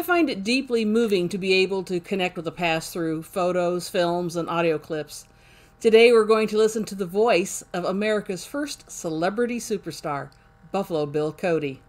I find it deeply moving to be able to connect with the past through photos, films, and audio clips. Today we're going to listen to the voice of America's first celebrity superstar, Buffalo Bill Cody.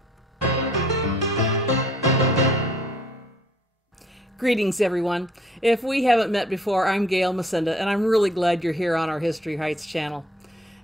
Greetings, everyone. If we haven't met before, I'm Gail Macinda, and I'm really glad you're here on our History Heights channel.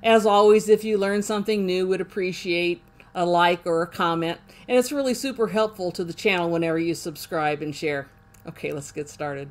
As always, if you learn something new, would appreciate a like or a comment, and it's really super helpful to the channel whenever you subscribe and share. Okay, let's get started.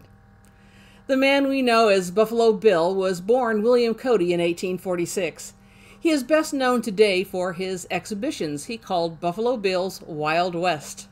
The man we know as Buffalo Bill was born William Cody in 1846. He is best known today for his exhibitions he called Buffalo Bill's Wild West.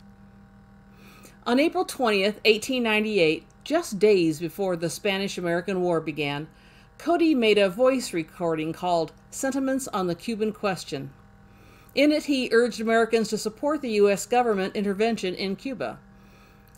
On April 20th, 1898, just days before the Spanish American War began, Cody made a voice recording called Sentiments on the Cuban Question. In it, he urged Americans to support the U.S. government intervention in Cuba.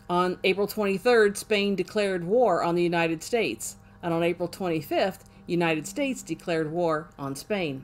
On April 23rd, Spain declared war on the United States, and on April 25th, United States declared war on Spain.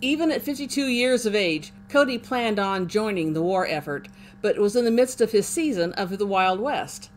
Even at 52 years of age, Cody planned on joining the war effort, but was in the midst of his season of the Wild West.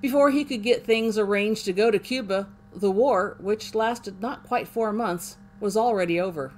Before he could get things arranged to go to Cuba, the war, which lasted not quite four months, was already over.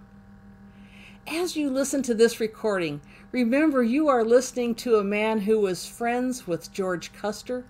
As you listen to this recording, remember you are listening to a man who was friends with George Custer,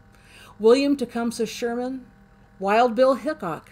William Tecumseh Sherman, Wild Bill Hickok,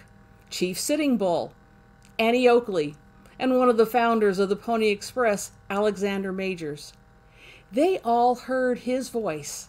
Chief Sitting Bull, Annie Oakley, and one of the founders of the Pony Express, Alexander Majors. They all heard his voice,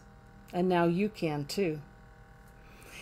and now you can too.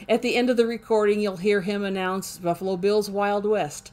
At the end of the recording, you'll hear him announce Buffalo Bill's Wild West.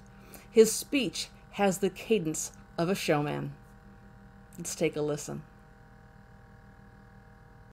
His speech has the cadence of a showman. Let's take a listen.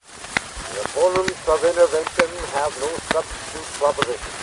The opponents of intervention have no substitute proposition.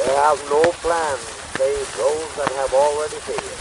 They have no plans save those that have already failed.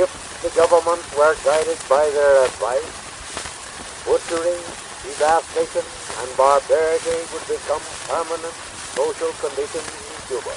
If the government were guided by their advice, butchery, devastation, and barbarity would become permanent social conditions in Cuba.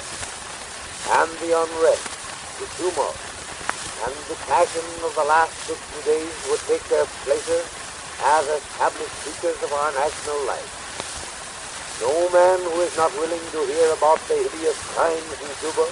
And the unrest, the tumult, and the passion of the last 60 days would take their places as established features of our national life. No man who is not willing to hear about the hideous crimes in Cuba,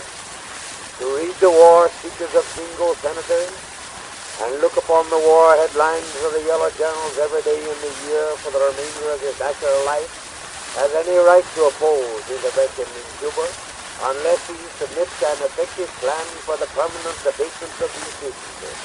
to read the war speeches of single senators, and look upon the war headlines of the yellow journals every day in the year for the remainder of his natural life, has any right to oppose intervention in Cuba unless he submits an effective plan for the permanent abatement of these nuisances,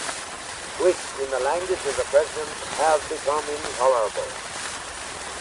which, in the language of the President, have become intolerable.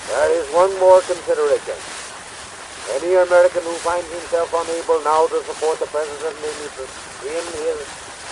There is one more consideration. Any American who finds himself unable now to support the President in his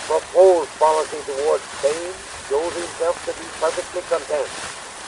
proposed policy towards Spain shows himself to be perfectly content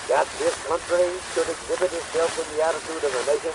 that this country should exhibit itself in the attitude of a nation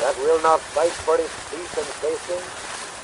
that will not fight for its peace and safety,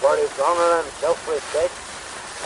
for its honor and self-respect,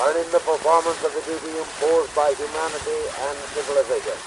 or in the performance of the duty imposed by humanity and civilization.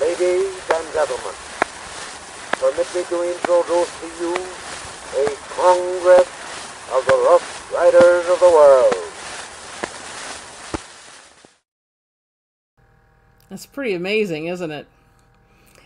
Ladies and gentlemen, permit me to introduce to you a Congress of the Rough Riders of the World. That's pretty amazing, isn't it?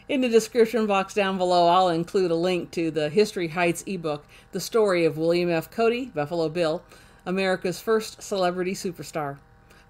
In the description box down below, I'll include a link to the History Heights ebook, The Story of William F. Cody, Buffalo Bill, America's first celebrity superstar,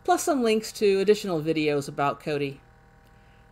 plus some links to additional videos about Cody.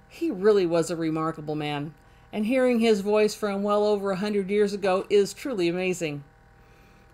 He really was a remarkable man, and hearing his voice from well over a hundred years ago is truly amazing.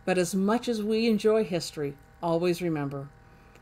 But as much as we enjoy history, always remember,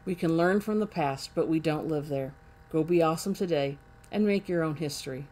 we can learn from the past, but we don't live there. Go be awesome today and make your own history.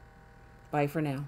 Bye for now.